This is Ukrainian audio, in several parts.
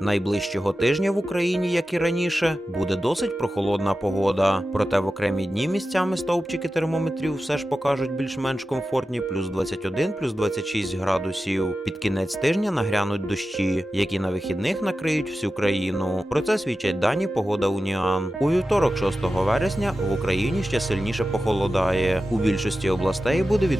Найближчого тижня в Україні, як і раніше, буде досить прохолодна погода. Проте в окремі дні місцями стовпчики термометрів все ж покажуть більш-менш комфортні плюс 21, плюс 26 градусів. Під кінець тижня нагрянуть дощі, які на вихідних накриють всю країну. Про це свідчать дані погода Уніан. У вівторок, 6 вересня, в Україні ще сильніше похолодає. У більшості областей буде від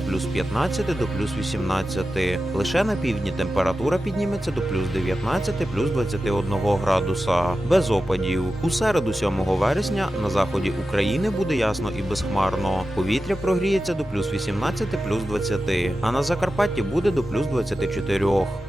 плюс 15 до плюс 18. Лише на півдні температура підніметься до плюс 19, плюс 21 градуса. Без опадів. У середу, 7 вересня, на заході України буде ясно і безхмарно. Повітря прогріється до плюс 18, плюс 20, а на Закарпатті буде до плюс 24.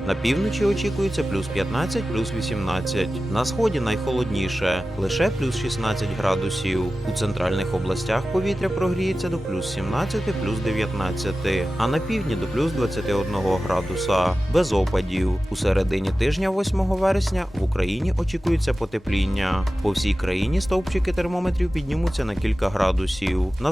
На півночі очікується плюс 15, плюс 18. На сході найхолодніше, лише плюс 16 градусів. У центральних областях повітря прогріється до плюс 17, плюс 19, а на півдні до плюс 21 градуса. Без опадів. У середині тижня, 8 вересня, в Україні очікується потепління. По всій країні стовпчики термометрів піднімуться на кілька градусів. На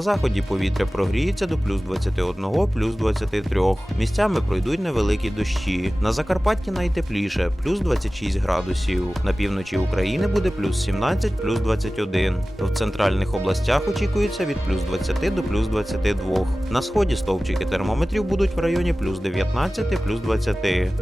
заході повітря прогріється до плюс 21, плюс 23. Місцями пройдуть невеликі дощі. На Закарпатті найтепліше плюс 26 градусів. На півночі України буде плюс 17, плюс 21. В центральних областях очікується від плюс 20 до плюс 22. На сході стовпчики термометрів будуть в районі плюс 19, плюс 20.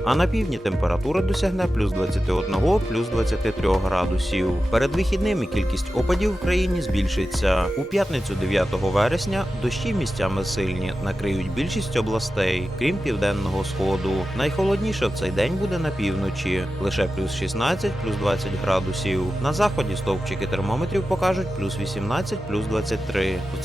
А на півдні температура досягне плюс 21, плюс 23 градусів. Перед вихідними кількість опадів в країні збільшиться. У п'ятницю 9 вересня дощі місцями сильні накриють більшість областей, крім південного сходу. Найхолодніше в цей день буде на півночі, лише плюс 16, плюс 20 градусів. На заході стовпчики термометрів покажуть плюс 18, плюс 23. В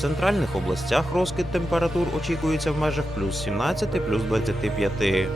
центральних областях розкид температур очікується в межах плюс 17, плюс 25.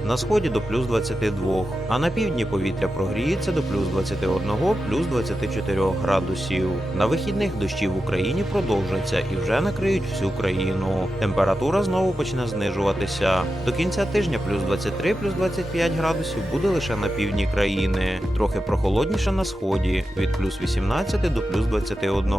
На сході до плюс 22. А на півдні повітря прогріється до плюс 21, плюс 24 градусів. На вихідних дощі в Україні продовжаться і вже накриють всю країну. Температура знову почне знижуватися. До кінця тижня плюс 23, плюс 25 градусів буде лише на півдні країни. Трохи прохолодніше на сході від плюс 18 до плюс 21.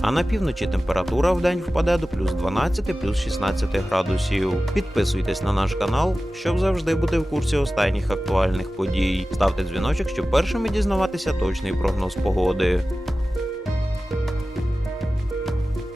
А на півночі температура в день впаде до плюс 12, плюс 16 градусів. Підписуйтесь на наш канал, щоб завжди бути в курсі останніх актуальних подій. Ставте дзвіночок, щоб першими дізнаватися точний прогноз погоди.